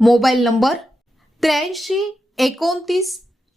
Mobile number त्र्याऐंशी एकोणतीस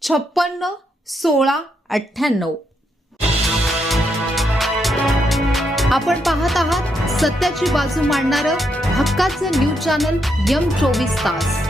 छप्पन्न सोळा अठ्ठ्याण्णव. आपण पाहत आहात सत्याची बाजू मांडणारं हक्काचं न्यूज चॅनल यम चोवीस तास.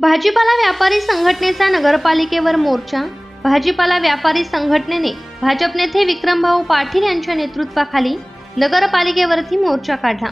भाजीपाला व्यापारी संघटनेचा नगरपालिकेवर मोर्चा. भाजीपाला व्यापारी संघटनेने भाजप नेते विक्रमभाऊ पाटील यांच्या नेतृत्वाखाली नगरपालिकेवरती मोर्चा काढला.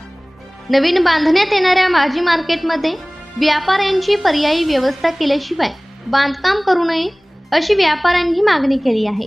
नवीन बांधण्यात येणाऱ्या भाजी मार्केटमध्ये व्यापाऱ्यांची पर्यायी व्यवस्था केल्याशिवाय बांधकाम करू नये अशी व्यापाऱ्यांनी मागणी केली आहे.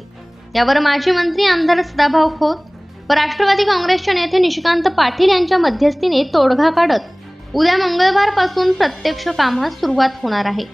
त्यावर माजी मंत्री आमदार सदाभाऊ खोत व राष्ट्रवादी काँग्रेसचे नेते निशिकांत पाटील यांच्या मध्यस्थीने तोडगा काढत उद्या मंगळवारपासून प्रत्यक्ष कामास सुरुवात होणार आहे.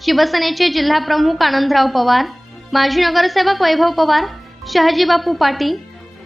शिवसेनेचे जिल्हा प्रमुख आनंदराव पवार माजी नगरसेवक वैभव पवार शहाजीबापू पाटील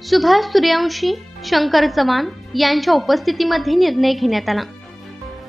सुभाष सूर्यवंशी शंकर चव्हाण यांच्या उपस्थितीमध्ये निर्णय घेण्यात आला.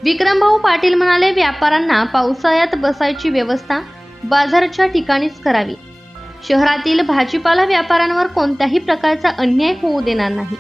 विक्रमभाऊ पाटील म्हणाले व्यापाऱ्यांना पावसाळ्यात बसायची व्यवस्था बाजारच्या ठिकाणीच करावी. शहरातील भाजीपाला व्यापाऱ्यांवर कोणत्याही प्रकारचा अन्याय होऊ देणार नाही.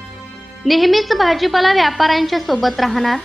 नेहमीच भाजीपाला व्यापाऱ्यांच्या सोबत राहणार.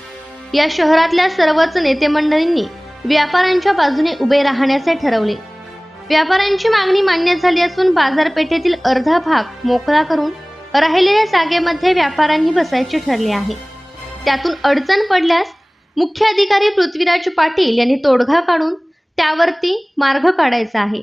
या शहरातल्या सर्वच नेते मंडळींनी व्यापाऱ्यांच्या बाजूने उभे राहण्याचे ठरवले. व्यापाऱ्यांची मागणी मान्य झाली असून बाजारपेठेतील अर्धा भाग मोकळा करून राहिलेल्या जागेमध्ये व्यापाऱ्यांनी बसायचे ठरले आहे. त्यातून अडचण पडल्यास मुख्य अधिकारी पृथ्वीराज पाटील यांनी तोडगा काढून त्यावरती मार्ग काढायचा आहे.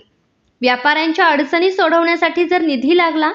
व्यापाऱ्यांच्या अडचणी सोडवण्यासाठी जर निधी लागला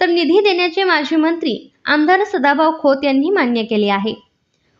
तर निधी देण्याचे माजी मंत्री आमदार सदाभाऊ खोत यांनी मान्य केले आहे.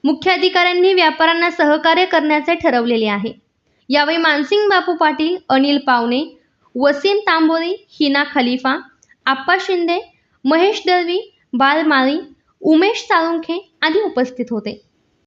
मुख्य अधिकाऱ्यांनी व्यापाऱ्यांना सहकार्य करण्याचे ठरवलेले आहे. यावेळी मानसिंग बापू पाटील अनिल पावणे वसीम तांबोरी हिना खलिफा आप्पा शिंदे महेश दळवी बालमाळी उमेश साळुंखे आदी उपस्थित होते.